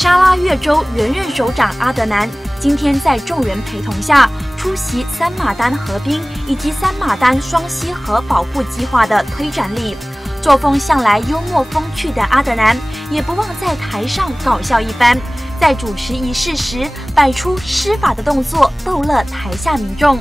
沙拉越州原任首长阿德南今天在众人陪同下出席三马丹河滨以及三马丹双溪河保护计划的推展礼作风向来幽默风趣的阿德南也不忘在台上搞笑一番。在主持仪式时摆出施法的动作逗乐台下民众。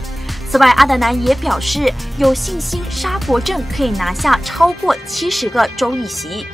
此外阿德南也表示有信心沙国镇可以拿下超过七十个州议席。